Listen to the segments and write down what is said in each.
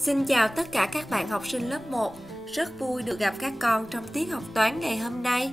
Xin chào tất cả các bạn học sinh lớp 1 Rất vui được gặp các con trong tiết học toán ngày hôm nay.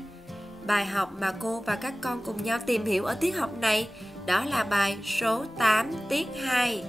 Bài học mà cô và các con cùng nhau tìm hiểu ở tiết học này Đó là bài số 8 tiết 2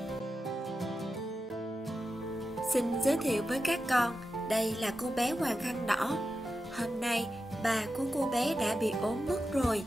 Xin giới thiệu với các con Đây là cô bé Hoàng Khăn Đỏ. Hôm nay bà của cô bé đã bị ốm mất rồi.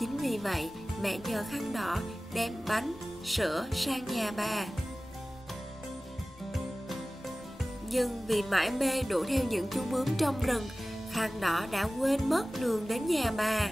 Chính vì vậy mẹ nhờ khăn đỏ đem bánh, sữa sang nhà bà nhưng vì mãi mê đuổi theo những chú bướm trong rừng khăn đỏ đã quên mất đường đến nhà bà.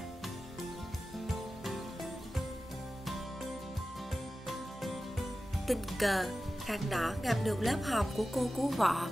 Tình cờ khăn đỏ gặp được lớp học của cô cú vọ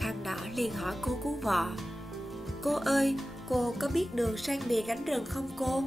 khăn đỏ liền hỏi cô cú vọ cô ơi, cô có biết đường sang bìa cánh rừng không cô?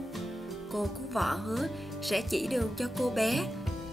Cô cú vọ hứa sẽ chỉ đường cho cô bé,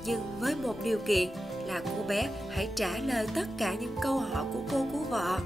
nhưng với một điều kiện là cô bé, hãy trả lời tất cả những câu hỏi của cô cứu vợ.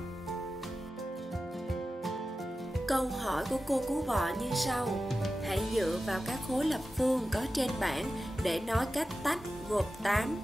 Câu hỏi của cô cứu vợ như sau. Hãy dựa vào các khối lập phương có trên bảng để nói cách tách gộp 8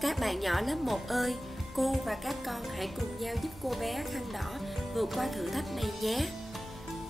các bạn nhỏ lớp 1 ơi, cô và các con hãy cùng nhau giúp cô bé khăn đỏ vượt qua thử thách này nhé.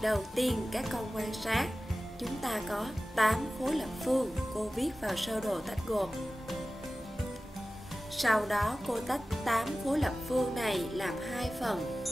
Đầu tiên, các con quan sát. Chúng ta có 8 khối lập phương, cô viết vào sơ đồ tách gộp sau đó cô tách 8 khối lập phương này làm hai phần.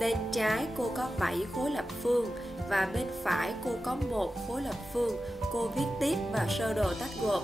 Bên trái cô có 7 khối lập phương và bên phải cô có một khối lập phương. Cô viết tiếp vào sơ đồ tách gộp.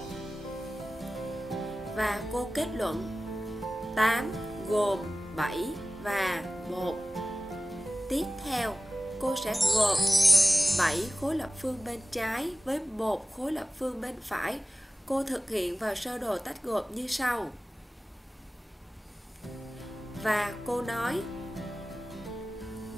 Và cô kết luận 8 gồm 7 và 1. Tiếp theo, cô sẽ gộp 7 khối lập phương bên trái với một khối lập phương bên phải cô thực hiện vào sơ đồ tách gộp như sau và cô nói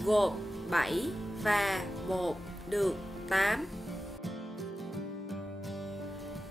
gộp 7 và 1 được 8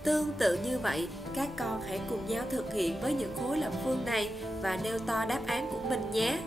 Tương tự như vậy, các con hãy cùng nhau thực hiện với những khối lập phương này và nêu to đáp án của mình nhé.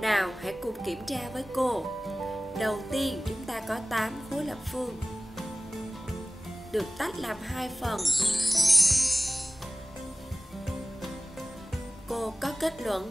Nào, hãy cùng kiểm tra với cô. Đầu tiên, chúng ta có 8 khối lập phương được tách làm hai phần. Cô có kết luận.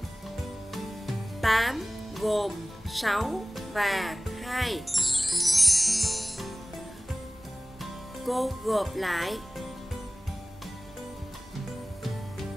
8 gồm 6 và 2 cô gộp lại.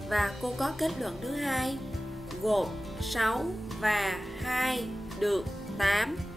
Và cô có kết luận thứ hai. Gộp 6 và 2 được 8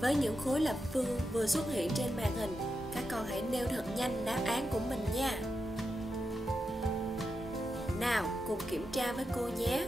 với những khối lập phương vừa xuất hiện trên màn hình, các con hãy nêu thật nhanh đáp án của mình nha. Nào, cùng kiểm tra với cô nhé.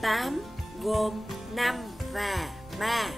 Tám gồm 5 và 3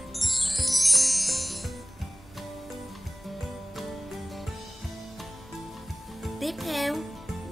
Tiếp theo,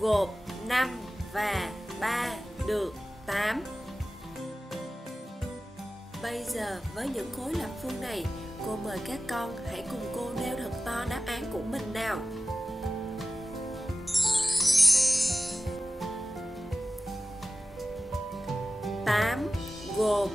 gộp 5 và 3 được 8 Bây giờ với những khối lập phương này, Cô mời các con hãy cùng cô nêu thật to đáp án của mình nào. Tám gồm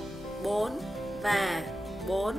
4 và 4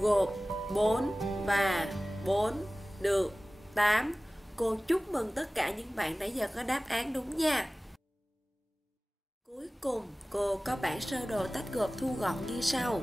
gộp 4 và 4 được. 8 Cô chúc mừng tất cả những bạn nãy giờ có đáp án đúng nha. Cuối cùng, cô có bản sơ đồ tách gộp thu gọn như sau.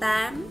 8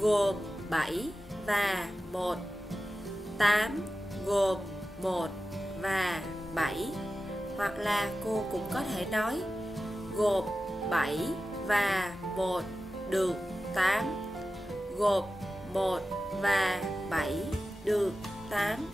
gồm 7 và 1 8 gồm 1 và 7 Hoặc là cô cũng có thể nói, Gộp 7 và 1 được. 8 Gộp 1 và 7 được 8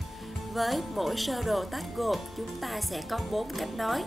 Với mỗi sơ đồ tách gộp chúng ta sẽ có 4 cách nói.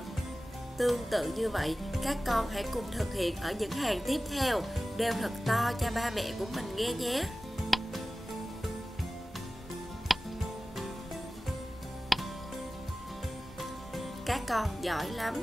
Tương tự như vậy, các con hãy cùng thực hiện ở những hàng tiếp theo Đều thật to cho ba mẹ của mình nghe nhé. Các con giỏi lắm.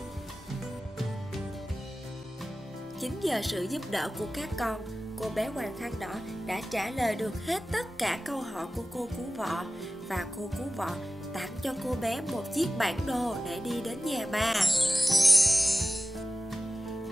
Chính nhờ sự giúp đỡ của các con cô bé Hoàng Khăn Đỏ đã trả lời được hết tất cả câu hỏi của cô Cú Vọ và cô Cú Vọ tặng cho cô bé một chiếc bản đồ để đi đến nhà bà.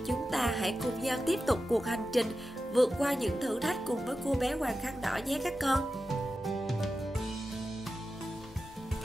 Chúng ta hãy cùng nhau tiếp tục cuộc hành trình vượt qua những thử thách cùng với cô bé hoàng khăn đỏ nhé các con.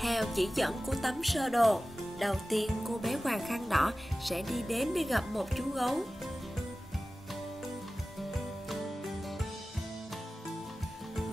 Theo chỉ dẫn của tấm sơ đồ, đầu tiên cô bé hoàng khăn đỏ sẽ đi đến để gặp một chú gấu.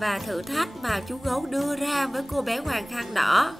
Và thử thách mà chú gấu đưa ra với cô bé hoàng khăn đỏ.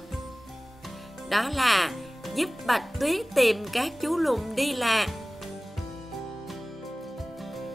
Đó là giúp bạch tuyết tìm các chú lùn đi lạc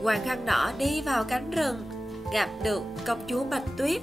hoàng khăn đỏ đi vào cánh rừng, gặp được công chúa bạch tuyết.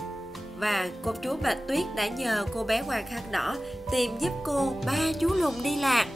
Và công chúa bạch tuyết đã nhờ cô bé hoàng khăn đỏ tìm giúp cô ba chú lùn đi lạc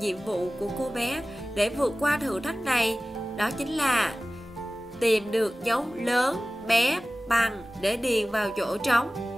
nhiệm vụ của cô bé để vượt qua thử thách này đó chính là tìm được dấu lớn, bé bằng để điền vào chỗ trống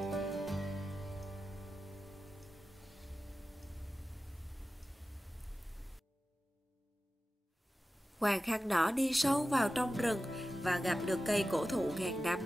Hoàng khăn đỏ đi sâu vào trong rừng và gặp được cây cổ thụ ngàn năm.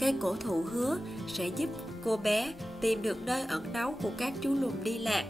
Cây cổ thụ hứa sẽ giúp cô bé tìm được nơi ẩn náu của các chú lùn đi lạc.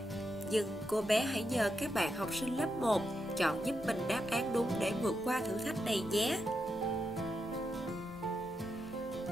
Nhưng cô bé hãy nhờ các bạn học sinh lớp 1 chọn giúp mình đáp án đúng để vượt qua thử thách này nhé.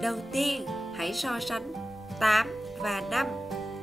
Đầu tiên, hãy so sánh 8 và 5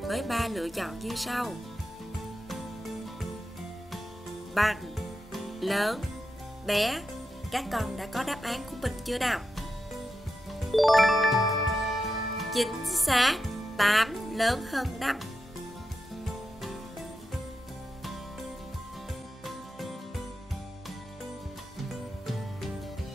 với ba lựa chọn như sau. Bằng, lớn, bé, các con đã có đáp án của mình chưa nào? Chính xác, 8 lớn hơn 5.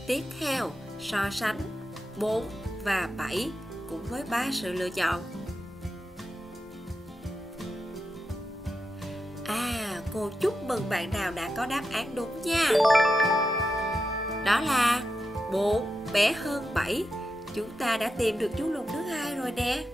Tiếp theo, so sánh 4 và 7 cũng với 3 sự lựa chọn. À, cô chúc mừng bạn nào đã có đáp án đúng nha. Đó là 4 bé hơn 7. Chúng ta đã tìm được chú lùn thứ hai rồi nè.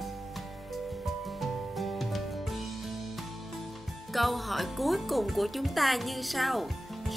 Câu hỏi cuối cùng của chúng ta như sau.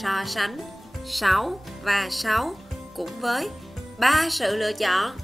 So sánh 6 và 6 cũng với 3 sự lựa chọn.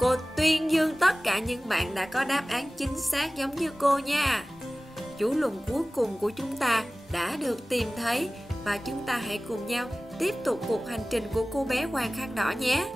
Cô tuyên dương tất cả những bạn đã có đáp án chính xác giống như cô nha. Chú lùn cuối cùng của chúng ta đã được tìm thấy và chúng ta hãy cùng nhau tiếp tục cuộc hành trình của cô bé hoàng khăn đỏ nhé.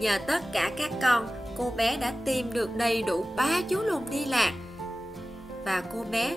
Nhờ tất cả các con, cô bé đã tìm được đầy đủ ba chú lùn đi lạc. Và cô bé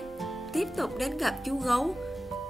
tiếp tục đến gặp chú gấu.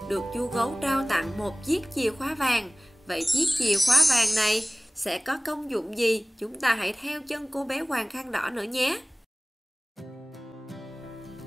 Được chú gấu trao tặng một chiếc chìa khóa vàng. Vậy chiếc chìa khóa vàng này sẽ có công dụng gì? Chúng ta hãy theo chân cô bé hoàng khăn đỏ nữa nhé.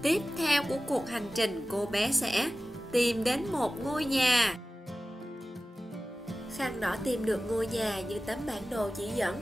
Tiếp theo của cuộc hành trình, cô bé sẽ tìm đến một ngôi nhà. Khăn đỏ tìm được ngôi nhà như tấm bản đồ chỉ dẫn.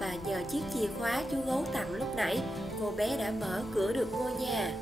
Và nhờ chiếc chìa khóa chú gấu tặng lúc nãy, cô bé đã mở cửa được ngôi nhà.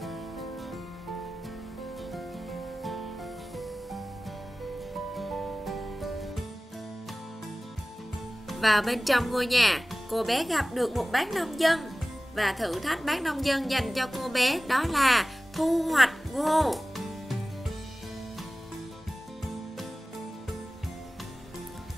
Vào bên trong ngôi nhà, cô bé gặp được một bác nông dân và thử thách bác nông dân dành cho cô bé đó là thu hoạch ngô.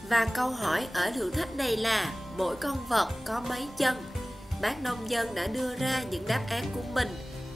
Và câu hỏi ở thử thách này là mỗi con vật có mấy chân? Bác nông dân đã đưa ra những đáp án của mình.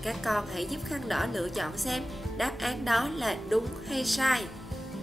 Các con hãy giúp khăn đỏ lựa chọn xem đáp án đó là đúng hay sai.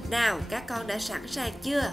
Nào, các con đã sẵn sàng chưa?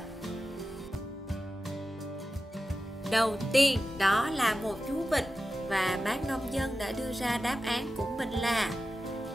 Đầu tiên đó là một chú vịt và bác nông dân đã đưa ra đáp án của mình là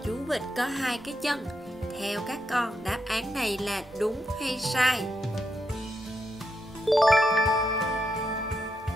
chú vịt có hai cái chân. Theo các con, đáp án này là đúng hay sai?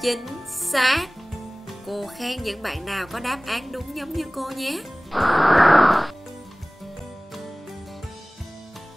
Chính xác. Cô khen những bạn nào có đáp án đúng giống như cô nhé.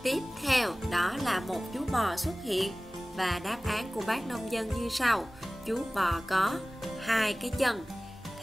Tiếp theo đó là một chú bò xuất hiện và đáp án của bác nông dân như sau chú bò có hai cái chân.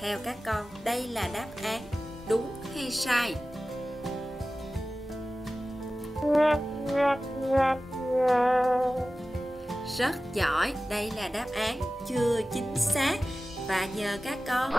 Theo các con, đây là đáp án đúng hay sai? Rất giỏi, đây là đáp án chưa chính xác. Và nhờ các con,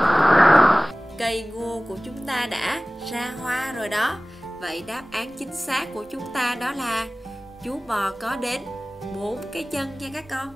cây ngô của chúng ta đã ra hoa rồi đó. Vậy đáp án chính xác của chúng ta đó là chú bò có đến bốn cái chân nha các con.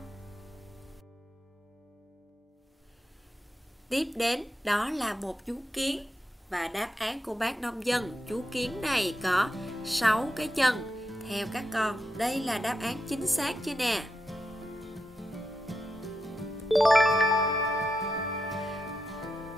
Tiếp đến, đó là một chú kiến. Và đáp án của bác nông dân, chú kiến này có 6 cái chân. Theo các con, đây là đáp án chính xác chưa nè.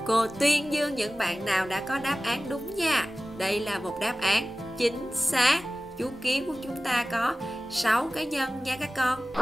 Cô tuyên dương, những bạn nào đã có đáp án đúng nha? Đây là một đáp án chính xác. Chú kiến của chúng ta có 6 cái nhân nha các con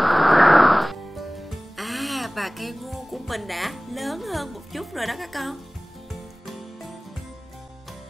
và cây ngô của mình đã lớn hơn một chút rồi đó các con.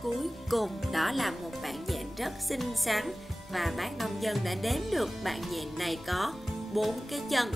Cuối cùng, đó là một bạn nhện rất xinh xắn và bác nông dân đã đếm được bạn nhện này có bốn cái chân.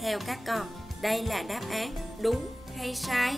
Theo các con, đây là đáp án đúng hay sai?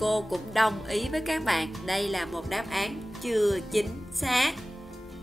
Cô cũng đồng ý với các bạn, đây là một đáp án chưa chính xác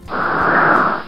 à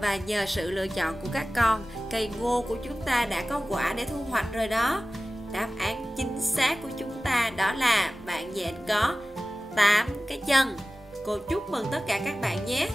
và nhờ sự lựa chọn của các con, cây ngô của chúng ta đã có quả để thu hoạch rồi đó. Đáp án chính xác của chúng ta đó là bạn nhện có 8 cái chân. Cô chúc mừng tất cả các bạn nhé.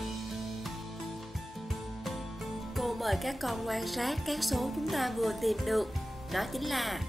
Cô mời các con quan sát các số chúng ta vừa tìm được. Đó chính là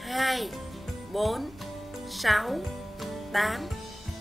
2 4 6 8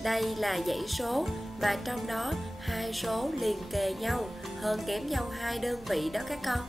đây là dãy số mà trong đó hai số liền kề nhau hơn kém nhau hai đơn vị đó các con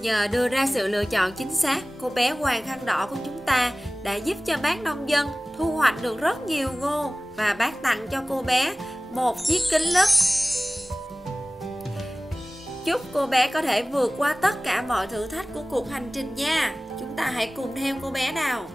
Nhờ đưa ra sự lựa chọn chính xác, cô bé Hoàng Khăn Đỏ của chúng ta đã giúp cho bác nông dân thu hoạch được rất nhiều ngô và bác tặng cho cô bé một chiếc kính lúp. Chúc cô bé có thể vượt qua tất cả mọi thử thách của cuộc hành trình nha. Chúng ta hãy cùng theo cô bé nào.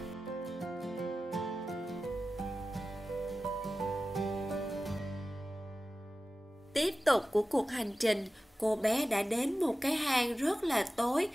Tục của cuộc hành trình, cô bé đã đến một cái hang rất là tối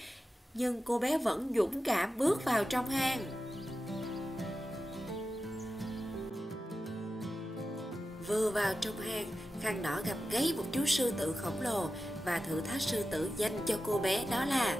nhưng cô bé vẫn dũng cảm bước vào trong hang. Vừa vào trong hang khăn đỏ gặp gáy một chú sư tử khổng lồ và thử thách sư tử dành cho cô bé đó là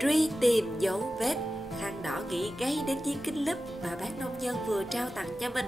truy tìm dấu vết. Khăn đỏ nghĩ gáy đến chiếc kính lúp mà bác nông dân vừa trao tặng cho mình.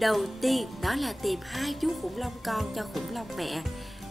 Đầu tiên đó là tìm hai chú khủng long con cho khủng long mẹ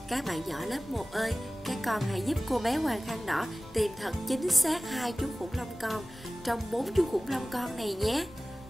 các bạn nhỏ lớp 1 ơi, các con hãy giúp cô bé Hoàng Khăn Đỏ tìm thật chính xác hai chú khủng long con trong bốn chú khủng long con này nhé.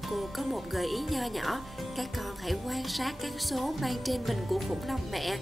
Cô có một gợi ý nho nhỏ, các con hãy quan sát các số mang trên mình của khủng long mẹ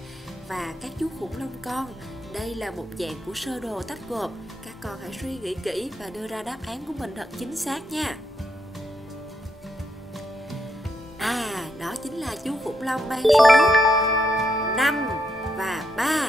và các chú khủng long con. Đây là một dạng của sơ đồ tách gộp. Các con hãy suy nghĩ kỹ và đưa ra đáp án của mình thật chính xác nha. Là chú khủng long mang số 5 và 3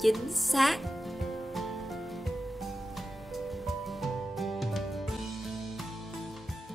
chính xác.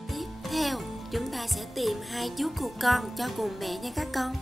Tiếp theo, chúng ta sẽ tìm hai chú cừu con cho cùng mẹ nha các con.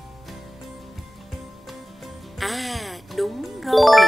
À đúng rồi.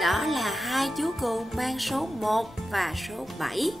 Đó là hai chú cừu mang số 1 và số 7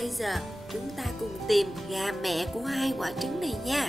bây giờ chúng ta cùng tìm gà mẹ của hai quả trứng này nha.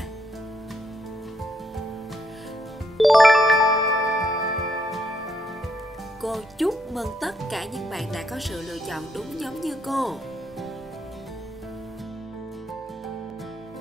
Cô chúc mừng tất cả những bạn đã có sự lựa chọn đúng giống như cô.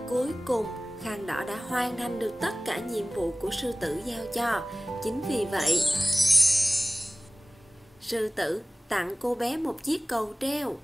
Cuối cùng, khăn đỏ đã hoàn thành được tất cả nhiệm vụ của sư tử giao cho. Chính vì vậy, sư tử tặng cô bé một chiếc cầu treo.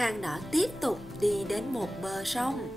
Khăn đỏ tiếp tục đi đến một bờ sông.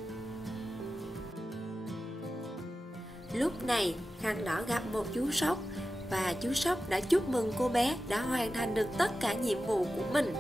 Lúc này khăn đỏ gặp một chú sóc và chú sóc đã chúc mừng cô bé đã hoàn thành được tất cả nhiệm vụ của mình.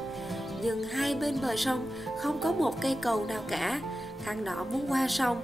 Nhưng hai bên bờ sông không có một cây cầu nào cả. Khăn đỏ muốn qua sông,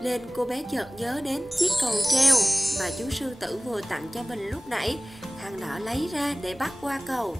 nên cô bé chợt nhớ đến chiếc cầu treo mà chú sư tử vừa tặng cho mình lúc nãy. Khăn đỏ lấy ra để bắt qua cầu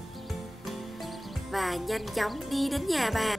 và nhanh chóng đi đến nhà bà.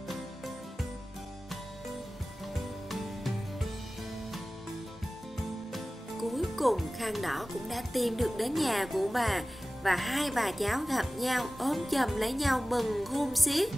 Cuối cùng khăn đỏ cũng đã tìm được đến nhà của bà và hai bà cháu gặp nhau, ôm chầm lấy nhau mừng hôn xiết.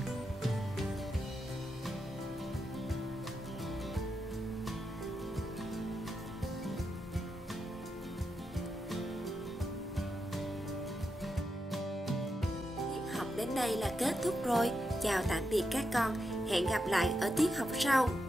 Đến